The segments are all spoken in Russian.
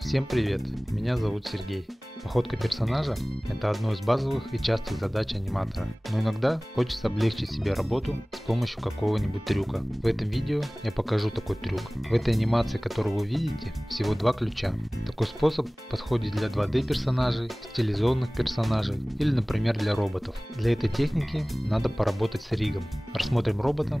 Всем привет, меня зовут Сергей. Походка персонажа – это одно из базовых и частых задач аниматора, но иногда хочется облегчить себе работу с помощью какого-нибудь трюка. В этом видео я покажу такой трюк. В этой анимации, которую вы видите, всего два ключа. Такой способ подходит для 2D персонажей, стилизованных персонажей или, например, для роботов. Для этой техники надо поработать с ригом. Рассмотрим робота,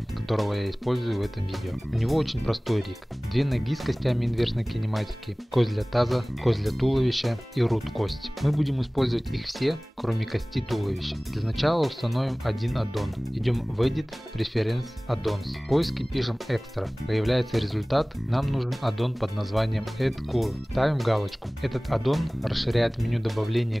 которого я использую в этом видео. У него очень простой риг. Две ноги с костями инверсной кинематики, кость для таза, кость для туловища и рут кость кость. Мы будем использовать их все, кроме кости туловища. Для начала установим один аддон. Идем в Edit, Preference Addons. В поиске пишем Extra. Появляется результат. Нам нужен аддон под названием Add Curve. Ставим галочку. Этот аддон расширяет меню добавления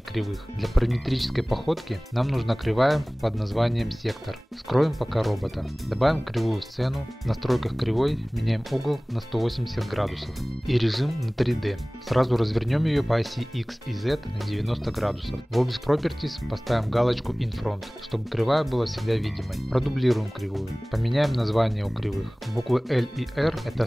кривых. Для параметрической походки нам нужна кривая под названием Сектор. Скроем пока робота. Добавим кривую в сцену. В настройках кривой меняем угол на 180 градусов и режим на 3D. Сразу развернем ее по оси X и Z на 90 градусов. В Object Properties поставим галочку In Front, чтобы кривая была всегда видимой. Продублируем кривую. Поменяем название у кривых. Буквы L и R это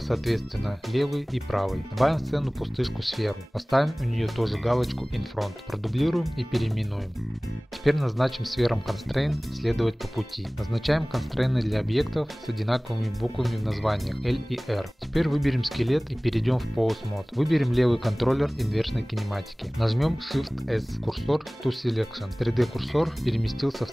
соответственно левый и правый. Добавим в сцену пустышку сферу. Поставим у нее тоже галочку In Front. Продублируем и переименуем. Теперь назначим сферам Constraint следовать по пути. Назначаем констрейны для объектов с одинаковыми буквами в названиях L и R. Теперь выберем скелет и перейдем в Pose Mode. Выберем левый контроллер инверсной кинематики. Нажмем Shift-S курсор to Selection. 3D курсор переместился в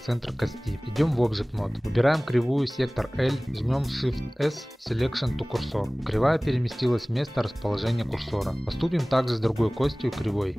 центр кости. Идем в Object Mode. Выбираем кривую сектор L, жмем Shift-S Selection to курсор. Кривая переместилась в место расположения курсора. Поступим также с другой костью кривой.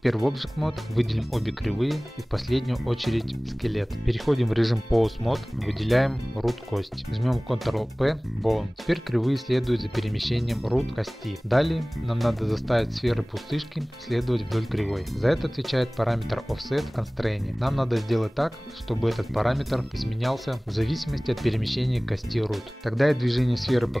В Object Mode выделим обе кривые и в последнюю очередь скелет. Переходим в режим Pose Mode, выделяем root кость. Жмем Ctrl-P, Bone. Теперь кривые следуют за перемещением root кости. Далее нам надо заставить сферы пустышки следовать вдоль кривой. За это отвечает параметр Offset в Constraint. Нам надо сделать так, чтобы этот параметр изменялся в зависимости от перемещения кости root. Тогда и движение сферы по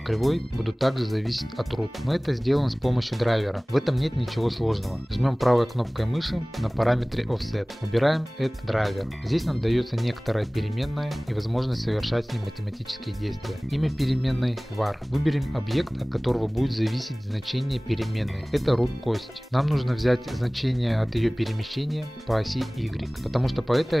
кривой будут также зависеть от root. Мы это сделаем с помощью драйвера. В этом нет ничего сложного. Жмем правой кнопкой кнопкой мыши на параметре Offset. Выбираем Add Driver. Здесь нам дается некоторая переменная и возможность совершать с ней математические действия. Имя переменной var. Выберем объект, от которого будет зависеть значение переменной. Это root кость. Нам нужно взять значение от ее перемещения по оси Y, потому что по этой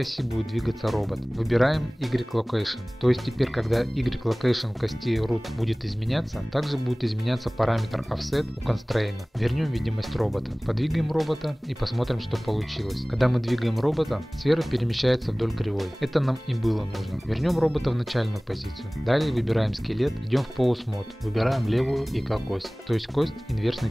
оси будет двигаться робот. Выбираем Y Location. То есть теперь, когда Y Location кости root будет изменяться, также будет изменяться параметр Offset у констрейна. Вернем видимость робота. Подвигаем робота и посмотрим, что получилось. Когда мы двигаем робота, сфера перемещается вдоль кривой. Это нам и было нужно. Вернем робота в начальную позицию. Далее выбираем скелет, идем в Pose Mode, выбираем левую ИК кость, то есть кость инверсной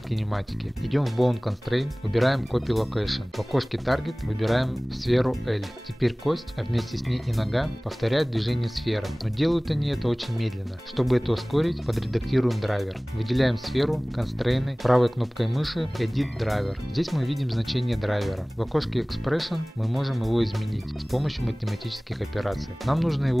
кинематики. Идем в Bone Constraint, выбираем Copy Location. В окошке Target выбираем сферу L. Теперь кость, а вместе с ней и нога повторяют движение сферы, но делают они это очень медленно. Чтобы это ускорить, подредактируем драйвер. Выделяем сферу, констрейны, правой кнопкой мыши Edit Driver. Здесь мы видим значение значение драйвера. В окошке Expression мы можем его изменить с помощью математических операций. Нам нужно его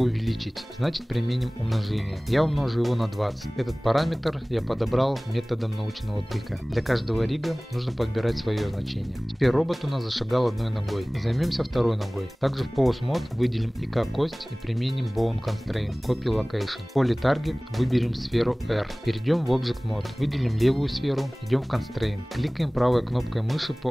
увеличить, значит применим умножение. Я умножу его на 20. Этот параметр я подобрал методом научного тыка. Для каждого рига нужно подбирать свое значение. Теперь робот у нас зашагал одной ногой. Займемся второй ногой. Также в Pose Mode выделим ИК кость и применим Bone Constraint Copy Location. В поле Target выберем сферу R. Перейдем в Object Mode. Выделим левую сферу. Идем в Constraint. Кликаем правой кнопкой мыши по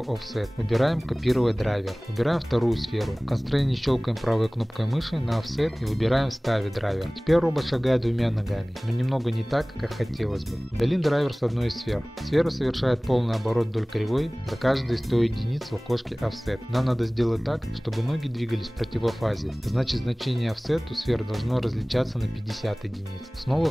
Offset Offset. Выбираем копировать драйвер. Выбираем вторую сферу. В констрейне щелкаем правой кнопкой мыши на Offset и выбираем вставить драйвер. Теперь робот шагает двумя ногами, но немного не так, как хотелось бы. Удалим драйвер с одной из сфер. Сфера совершает полный оборот вдоль кривой за каждые 100 единиц в окошке Offset. Нам надо сделать так, чтобы ноги двигались в противофазе. Значит значение Offset у сфер должно различаться на 50 единиц. Снова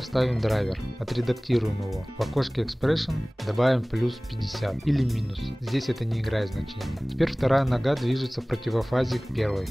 вставим драйвер. Отредактируем его. В окошке Expression добавим плюс 50 или минус. Здесь это не играет значение. Теперь вторая нога движется в противофазе к первой.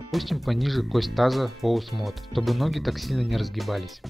Опустим пониже кость таза Pose Mode, чтобы ноги так сильно не разгибались.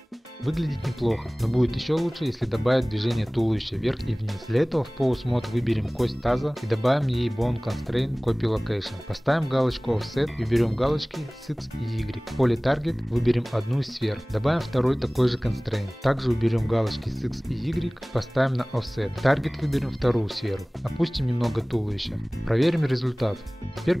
Выглядит неплохо, но будет еще лучше, если добавить движение туловища вверх и вниз. Для этого в Mode выберем кость таза и добавим ей Bone Constraint Copy Location. Поставим галочку Offset и берем галочки с X и Y. В поле Target выберем одну из сфер. Добавим второй такой же Constraint. Также уберем галочки с X и Y, поставим на Offset. Target выберем вторую сферу. Опустим немного туловища. Проверим результат. Теперь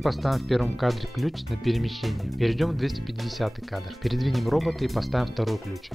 поставим в первом кадре ключ на перемещение. Перейдем в 250 кадр. Передвинем робота и поставим второй ключ.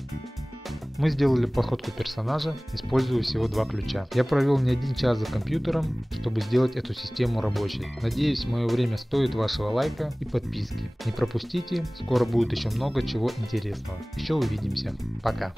Мы сделали походку персонажа, используя всего два ключа. Я провел не один час за компьютером, чтобы сделать эту систему рабочей. Надеюсь, мое время стоит вашего лайка и подписки. Не пропустите, скоро будет еще много чего интересного. Еще увидимся. Пока.